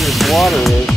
this water is.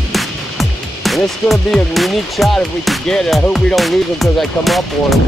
And this is going to be a unique shot if we can get it. I hope we don't lose them because I come up on them.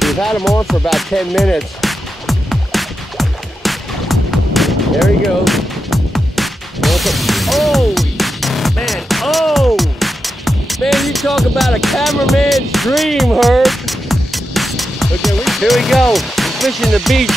We've had them on for about 10 minutes. There he goes. Oh, man. Oh, man, you talk about a cameraman's dream, Herb. Okay, we, here we go. Fishing the beach.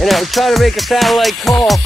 And I was trying to make a satellite call.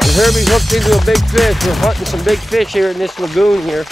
And Herbie's hooked into a big fish. We're hunting some big fish here in this lagoon here.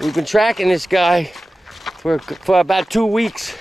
We've been tracking this guy for, for about two weeks.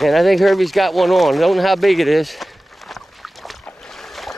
And I think Herbie's got one on. I don't know how big it is.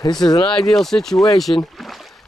This is an ideal situation.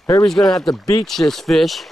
Herbie's gonna have to beach this fish.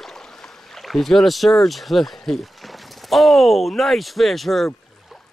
He's gonna surge. Look. Oh, nice fish, Herb.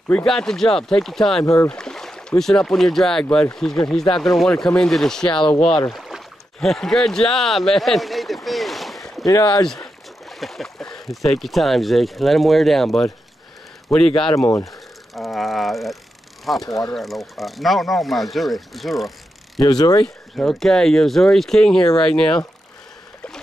We got the jump. Take your time, Herb. Loosen up on your drag, bud. He's gonna, he's not gonna want to come into the shallow water. Good job, man. Now we need the fish. You know, I was. Take your time, Zig. Let him wear down, bud. What do you got him on? Uh, top water, a little, uh, no, no, my Zuri, Zura. Yo-Zuri? Okay, Yo-Zuri's king here right now.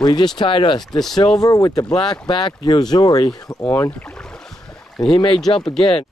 We just tied us the silver with the black back Yo-Zuri on. And he may jump again.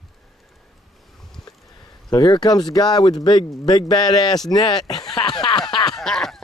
So here comes the guy with the big, big badass net.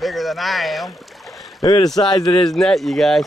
Bigger than I am. Look at the size of this net, you guys.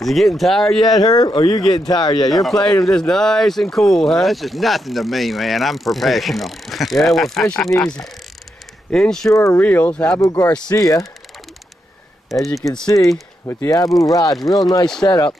Is he getting tired yet, Herb? Or you getting tired yet? You're No. playing him just nice and cool, huh? This is nothing to me, man. I'm professional. Yeah, we're fishing these inshore reels, Abu Garcia. As you can see, with the Abu rods, real nice setup.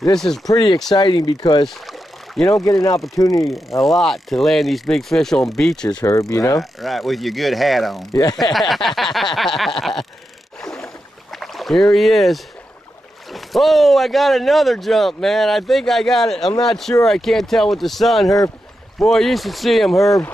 This is pretty exciting because you don't get an opportunity a lot to land these big fish on beaches, Herb, you know? Right, right, with your good hat on. Yeah. Here he is. Oh, I got another jump, man. I think I got it. I'm not sure. I can't tell with the sun, Herb. Boy, you should see him, Herb.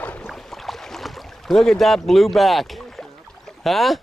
Look at that blue back. Huh?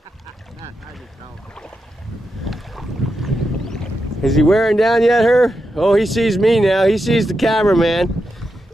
Is he wearing down yet, Herb? Oh, he sees me now. He sees the cameraman.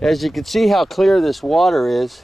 As you can see how clear this water is.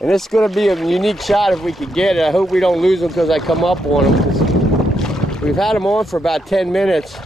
And it's going to be a unique shot if we can get it. I hope we don't lose him because I come up on him. We've had them on for about 10 minutes.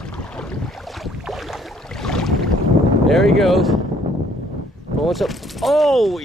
There he goes. Going some. Oh,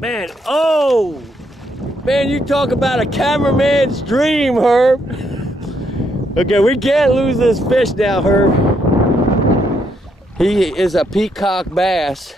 man. Oh, man, you talk about a cameraman's dream, Herb. Okay, we can't lose this fish now, Herb. He is a peacock bass.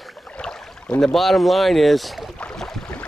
And the bottom line is,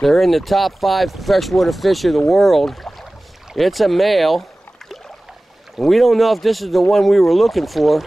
they're in the top five freshwater fish of the world. It's a male. We don't know if this is the one we were looking for.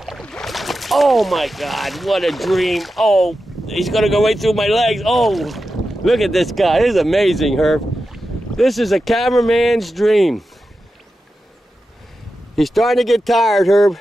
Oh my God, what a dream. Oh, he's gonna go right through my legs. Oh, look at this guy. This is amazing, Herb. This is a cameraman's dream. He's starting to get tired, Herb.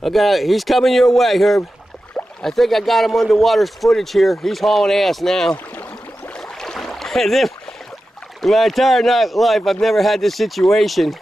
Got, he's coming your way, Herb. I think I got him underwater footage here. He's hauling ass now. And then, my entire life, I've never had this situation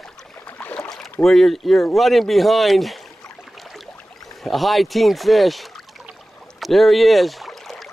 where you're, you're running behind a high teen fish. There he is.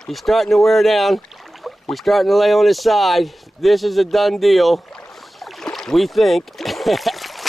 He's starting to wear down. He's starting to lay on his side. This is a done deal. We think.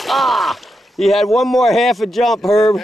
ah! He had one more half a jump, Herb.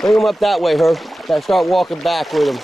Bring him up that way, Herb. I start walking back with him.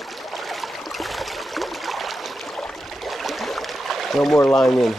No more line in.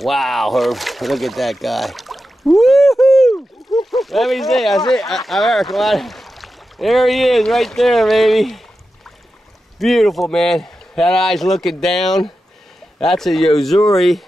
Wow, Herb. Look at that guy. Woohoo! Let me see. I see. I, I come on. There he is, right there, baby. Beautiful, man. That eye's looking down. That's a Yo-Zuri,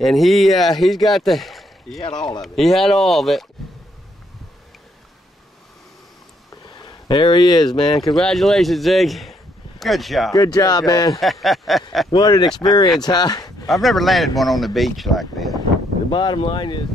and he uh, he's got the He had all of it. he had all of it. There he is, man. Congratulations, Zig. Good job. Good job, man. what an experience, huh? I've never landed one on the beach like this. The bottom line is,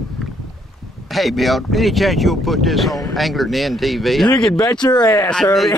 Hey, Bill, any chance you'll put this on Anglers Inn TV? you can bet your ass, I Herbie.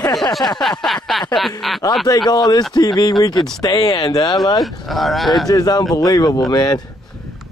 I'll take all this TV we can stand, huh, bud? All right. It's just unbelievable, man.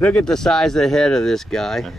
Look at the size of the head of this guy.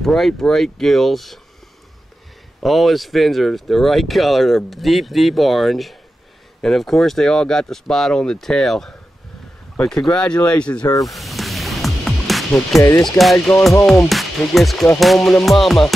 Bright, bright gills. All his fins are the right color. They're deep, deep orange. And of course, they all got the spot on the tail. But congratulations, Herb. Okay, this guy's going home. He gets to go home with a mama.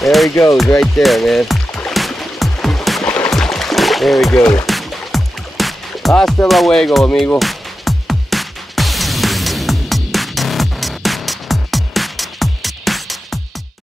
There he goes, right there, man. There he goes. Hasta luego, amigo.